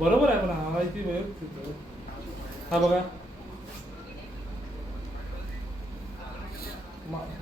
बरोबर आहे पण हा इथे व्यवस्थित. हा बघा.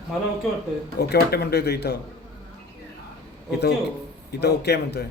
मला ओके वाटतंय. ओके वाटते म्हणतोय तो इथं. इथं ओके. ओके. हो. इथं ओके म्हणतोय.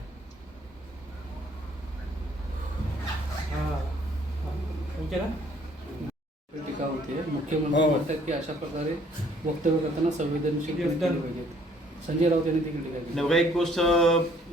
ओके ना? टीका होते मुख्यमंत्री हो. म्हणतात की अशा प्रकारे वक्तव्य करताना संवेदनशील. पाहिजेत. संजय राऊत यांनी देखील टीका केली. नव्या एक गोष्ट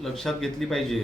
लक्षात घेतली पाहिजे.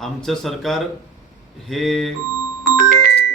आमचं सरकार हे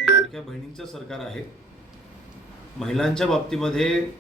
लाडक्या बहिणींचं सरकार आहे. महिलांच्या बाबतीमध्ये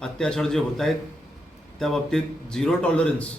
अत्याचार जे होत आहेत त्या बाबतीत झिरो टॉलरन्स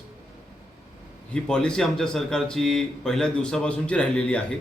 ही पॉलिसी आमच्या सरकारची पहिल्या दिवसापासूनची राहिलेली आहे.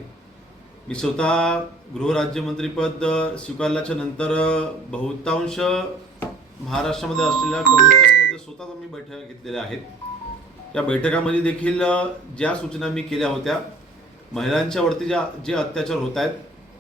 मी स्वतः गृहराज्यमंत्रीपद स्वीकारल्याच्या नंतर बहुतांश महाराष्ट्रामध्ये असलेल्या कमिशनमध्ये स्वतः मी बैठका घेतलेल्या आहेत. या बैठकामध्ये देखील ज्या सूचना मी केल्या होत्या महिलांच्यावरती ज्या जे अत्याचार होत आहेत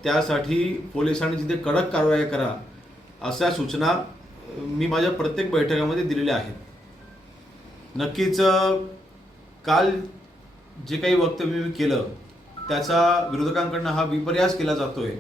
त्यासाठी पोलिसांनी जिथे कडक कारवाई करा अशा सूचना मी माझ्या प्रत्येक बैठकामध्ये दिलेल्या आहेत. नक्कीच काल जे काही वक्तव्य मी केलं त्याचा विरोधकांकडनं हा विपर्यास केला जातोय.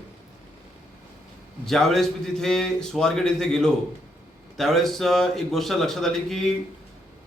ज्यावेळेस मी तिथे स्वारगेट इथे गेलो त्यावेळेस एक गोष्ट लक्षात आली की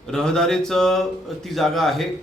रहदारीचं ती जागा आहे.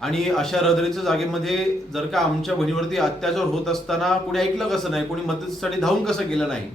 आणि अशा रहदारीच्या जागेमध्ये जर का आमच्या बहिणीवरती अत्याचार होत असताना कोणी ऐकलं कसं नाही कोणी मदतीसाठी धावून कसं गेलं नाही?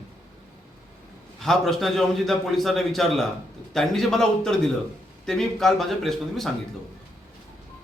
हा प्रश्न जेव्हा म्हणजे त्या पोलिसांना विचारला त्यांनी जे मला उत्तर दिलं ते मी काल माझ्या प्रेसमध्ये मी सांगितलं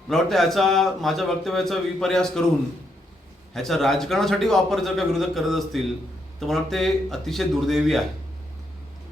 मला वाटतं याचा माझ्या वक्तव्याचा विपर्यास करून ह्याचा राजकारणासाठी वापर जर का विरोधक करत असतील तर मला वाटते अतिशय दुर्दैवी आहे.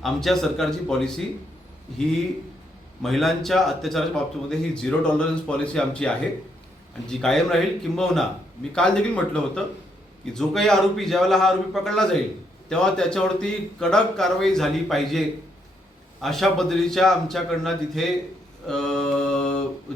आमच्या सरकारची पॉलिसी ही महिलांच्या अत्याचाराच्या बाबतीमध्ये ही झिरो टॉलरन्स पॉलिसी आमची आहे. आणि जी कायम राहील किंबहुना मी काल देखील म्हटलं होतं की जो काही आरोपी ज्यावेळेला हा आरोपी पकडला जाईल तेव्हा त्याच्यावरती कडक कारवाई झाली पाहिजे. अशा पद्धतीच्या आमच्याकडनं तिथे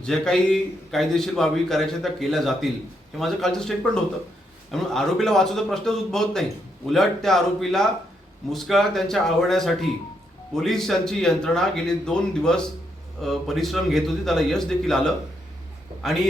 जे काही कायदेशीर बाबी करायच्या त्या केल्या जातील हे माझं कालचं स्टेटमेंट होतं. त्यामुळे आरोपीला वाचवता प्रश्नच उद्भवत नाही. उलट त्या आरोपीला मुस्कळा त्यांच्या आवडण्यासाठी पोलिसांची यंत्रणा गेले दोन दिवस परिश्रम घेत होती त्याला यश देखील आलं. आणि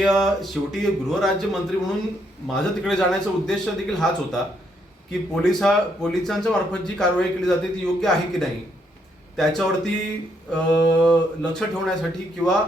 शेवटी गृहराज्य मंत्री म्हणून माझं तिकडे जाण्याचा उद्देश देखील हाच होता की पोलिसा पोलिसांच्या मार्फत जी कारवाई केली जाते ती योग्य आहे की नाही? त्याच्यावरती लक्ष ठेवण्यासाठी किंवा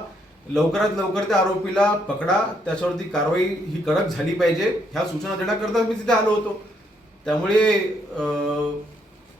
लवकरात लवकर त्या आरोपीला पकडा त्याच्यावरती कारवाई ही कडक झाली पाहिजे ह्या सूचना देण्याकरता मी तिथे आलो होतो. त्यामुळे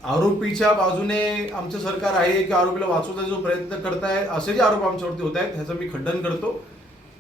आरोपीच्या बाजूने आमचं सरकार आहे की आरोपीला वाचवण्याचा जो प्रयत्न करताय असे जे आरोप आमच्यावरती होत आहेत ह्याचं मी खंडन करतो.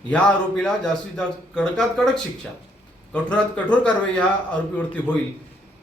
या आरोपीला जास्तीत जास्त कडकात कडक शिक्षा कठोरात कठोर कारवाई या आरोपीवरती होईल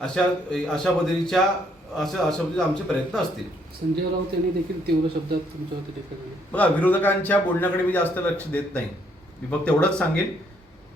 अशा अशा पद्धतीच्या अशा अशा पद्धतीचे आमचे प्रयत्न असतील. संजय राऊत यांनी देखील तीव्र शब्दात तुमच्यावरती टीका केली. बघा विरोधकांच्या बोलण्याकडे मी जास्त लक्ष देत नाही. मी फक्त एवढंच सांगेन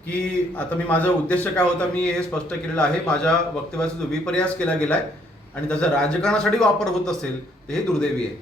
की आता मी माझा उद्देश काय होता मी हे स्पष्ट केलेलं आहे. माझ्या वक्तव्याचा जो विपर्यास केला गेलाय आणि त्याचा राजकारणासाठी वापर होत असेल तर हे दुर्दैवी आहे.